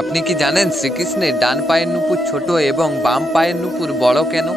আপনি কি জানেন শ্রীকৃষ্ণের ডান পায়ের নুপুর ছোট এবং বাম পায়ের নুপুর বড় কেন?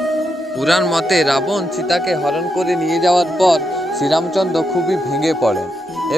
পুরাণ মতে রাবণ সীতাকে হরণ করে নিয়ে যাওয়ার পর শ্রীরামচন্দ্র খুবই ভেঙে পড়েন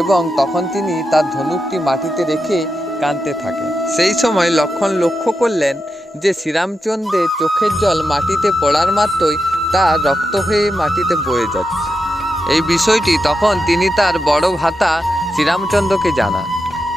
এবং তখন তিনি তার ধনুকটি মাটিতে রেখে কাঁদতে থাকেন। সেই সময় লক্ষণ লক্ষ্য করলেন যে শ্রীরামচন্দ্রের চোখের জল মাটিতে পড়ার মাত্রই তা রক্ত হয়ে মাটিতে বয়ে যাচ্ছে। এই বিষয়টি তখন তিনি তার বড় ভাতা শ্রীরামচন্দ্রকে জানান।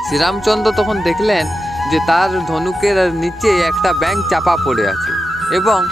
শ্রীরামচন্দ্র তখন দেখলেন যে তার ধনুকের নিচে একটা ব্যাঙ চাপা পড়ে আছে এবং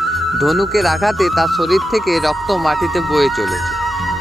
ধনুকের আঘাতে তার শরীর থেকে রক্ত মাটিতে বয়ে চলেছে।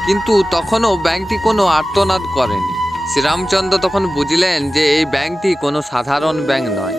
কিন্তু তখনও ব্যাংকটি কোনো আর্তনাদ করেনি। শ্রীরামচন্দ্র তখন বুঝলেন যে এই ব্যাংকটি কোনো সাধারণ ব্যাংক নয়।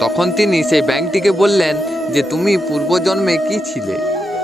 তখন তিনি সেই ব্যাংকটিকে বললেন যে, তুমি পূর্বজন্মে কি ছিলে?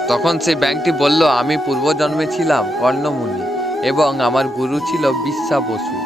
তখন সেই ব্যাংকটি বলল, আমি পূর্বজন্মে ছিলাম কর্ণমুনি এবং আমার গুরু ছিল বিশ্বা বসু।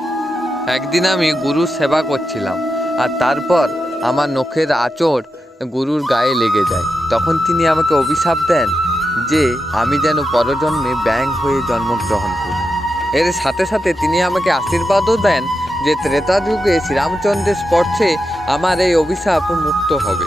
একদিন আমি গুরুর সেবা করছিলাম। আর তারপর আমার নখের আঁচড় গুরুর গায়ে লেগে যায়। তখন তিনি আমাকে অভিশাপ দেন যে আমি যেন পরজন্মে ব্যাং হয়ে জন্মগ্রহণ করি। এর সাথে সাথে তিনি আমাকে আশীর্বাদও দেন যে ত্রেতা যুগে শ্রীরামচন্দ্রের স্পর্শে আমার এই অভিশাপ মুক্ত হবে।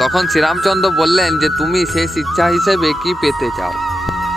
তখন শ্রীরামচন্দ্র বললেন যে, তুমি শেষ ইচ্ছা হিসেবে কি পেতে চাও?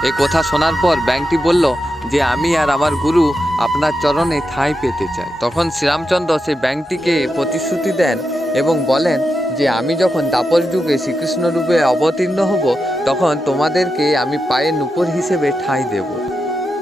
এ কথা শোনার পর ব্যাংকটি বলল যে আমি আর আমার গুরু আপনার চরণে ঠাঁই পেতে চাই। তখন শ্রীরামচন্দ্র সেই ব্যাংকটিকে প্রতিশ্রুতি দেন এবং বলেন যে আমি যখন দাপর যুগে শ্রীকৃষ্ণ রূপে অবতীর্ণ হব, তখন তোমাদেরকে আমি পায়ের নুপুর হিসেবে ঠাঁই দেব।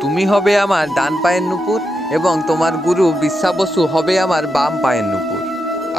তুমি হবে আমার ডান পায়ের নুপুর এবং তোমার গুরু বিশ্বাবসু হবে আমার বাম পায়ের নুপুর।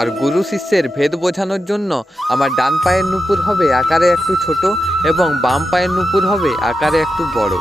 আর গুরু শিষ্যের ভেদ বোঝানোর জন্য আমার ডান পায়ের নুপুর হবে আকারে একটু ছোট এবং বাম পায়ের নুপুর হবে আকারে একটু বড়।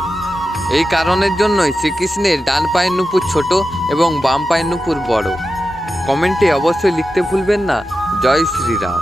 এই কারণের জন্যই শ্রীকৃষ্ণের ডান পায়ের নুপুর ছোট এবং বাম পায়ের নুপুর বড়। কমেন্টে অবশ্যই লিখতে ভুলবেন না। জয় শ্রীরাম।